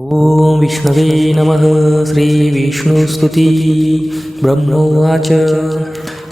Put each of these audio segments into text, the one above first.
ॐ विष्णवे नमः श्रीविष्णुस्तुति ब्रह्मोवाच।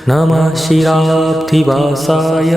नमः शिराब्धिवासाय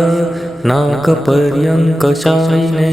नाकपर्यङ्कशायिने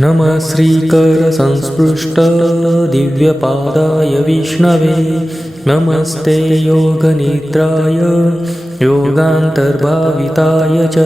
नमः श्रीकरसंस्पृष्टदिव्यपादाय विष्णवे। नमस्ते योगनिद्राय योगान्तर्भाविताय च।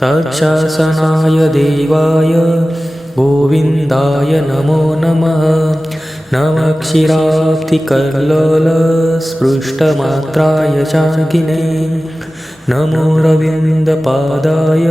तत्शासनाय देवाय गोविन्दाय नमो नमः। नमः चाकिने नमो रविन्दपादाय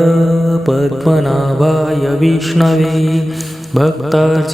पद्मनाभाय विष्णवे। भक्तार्चितसुपादाय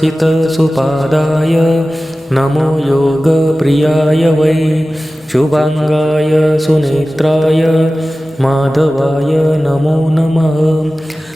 नमो योगप्रियाय वै। शुभाङ्गाय सुनेत्राय माधवाय नमो नमः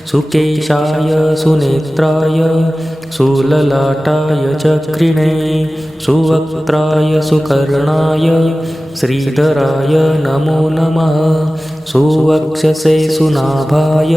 सुकेशाय सुनेत्राय सुललाटाय चक्रिणे सुवक्त्राय सुकर्णाय श्रीधराय नमो नमः। सुवक्षसे सुनाभाय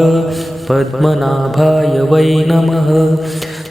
पद्मनाभाय वै नमः।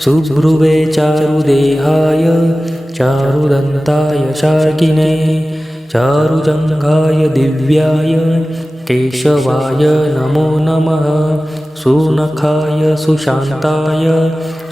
सुभ्रुवे चारुदेहाय चारुदन्ताय शार्किने चारुजङ्घाय दिव्याय केशवाय नमो नमः सुनखाय सुशान्ताय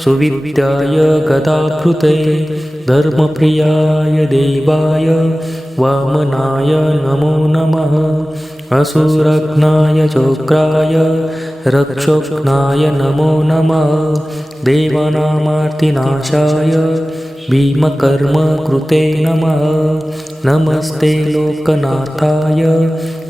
सुविद्याय गदाभृते धर्मप्रियाय देवाय वामनाय नमो नमः असुरघ्नाय चोग्राय रक्षोघ्नाय नमो नमः। देवानामार्तिनाशाय भीमकर्मकृते नमः। नमस्ते लोकनाथाय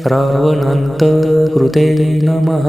रावणन्तकृते नमः